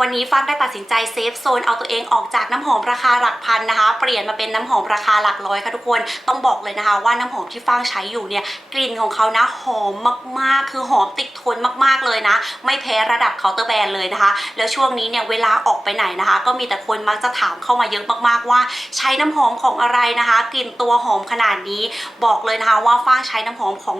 วันนี้ฟังได้ตัดสินใจเซฟโซนเอาตัวเองออกจากน้ำหอมราคาหลักพันนะคะ เปลี่ยนมาเป็นน้ำหอมราคาหลักร้อยค่ะทุกคนต้องบอกเลยนะคะ ว่าน้ำหอมที่ฟังใช้อยู่เนี่ยกลิ่นของเขานะหอมมากๆ คือหอมติดทนมากๆเลยนะ ไม่แพ้ระดับเคาน์เตอร์แบรนด์เลยนะคะ แล้วช่วงนี้เนี่ยเวลาออกไปไหนนะคะ ก็มีแต่คนมักจะถามเข้ามาเยอะมากๆว่า ใช้น้ำหอมของอะไรนะคะ กลิ่นตัวหอมขนาดนี้ บอกเลยนะคะว่าฟ้างใช้น้ำหอมของ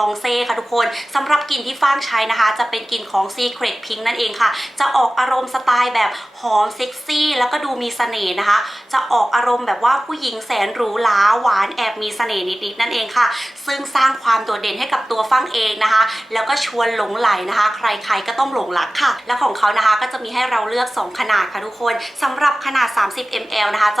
ลองเซ่ค่ะทุกคนสำหรับกลิ่นที่ฟ้างใช้นะคะ จะเป็นกลิ่นของ Secret Pink นั่นเองค่ะ จะออกอารมณ์สไตล์แบบหอมเซ็กซี่ แล้วก็ดูมีเสน่ห์นะคะ จะออกอารมณ์แบบว่าผู้หญิงแสนหรูหราหวานแอบมีเสน่ห์นิดๆนั่นเองค่ะ ซึ่งสร้างความโดดเด่นให้กับตัวฟังเองนะคะ แล้วก็ชวนหลงไหลนะคะ ใครๆก็ต้องหลงรักค่ะ และของเขานะคะก็จะมีให้เราเลือก 2 ขนาดค่ะทุกคนสำหรับขนาด 30 ml นะคะ จ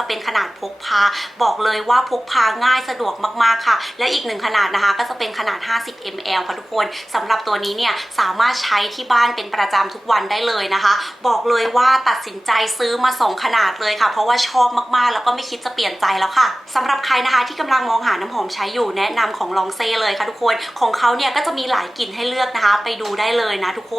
ะเป็นขนาดพกพา บอกเลยว่าพกพาง่ายสะดวกมากๆค่ะ และอีกหนึ่งขนาดนะคะ ก็จะเป็นขนาด 50 ml ค่ะทุกคนสำหรับตัวนี้เนี่ยสามารถใช้ที่บ้านเป็นประจำทุกวันได้เลยนะคะ บอกเลยว่าตัดสินใจซื้อมา 2 ขนาดเลยค่ะ เพราะว่าชอบมากๆ แล้วก็ไม่คิดจะเปลี่ยนใจแล้วค่ะสำหรับใครนะคะที่กำลังมองหาน้ำหอมใช้อยู่แนะนำของลองเซ่เลยค่ะทุกคนของเขาเนี่ยก็จะมีหลายกลิ่นให้เลือกนะคะ ไปดูได้เลยนะทุกค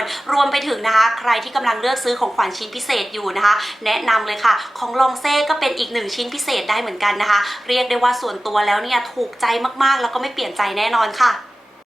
นรวมไปถึงนะคะ ใครที่กำลังเลือกซื้อของขวัญชิ้นพิเศษอยู่นะคะ แนะนำเลยค่ะ ของลองเซ่ก็เป็นอีกหนึ่งชิ้นพิเศษได้เหมือนกันนะคะ เรียกได้ว่าส่วนตัวแล้วเนี่ยถูกใจมากๆ แล้วก็ไม่เปลี่ยนใจแน่นอนค่ะ